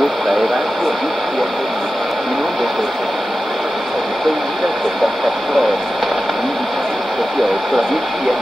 quyết đại bác của những chuyện của mình thì nó được sự thành công trong cuộc tập tập của những cái kiểu của những chuyện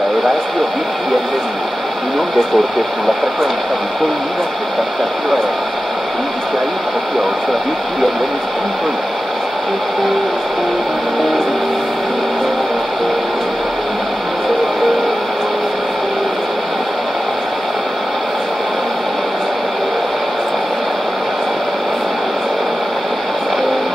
caerás de oír y destino, de con la frecuencia de colina que tanta clara, y hay punto.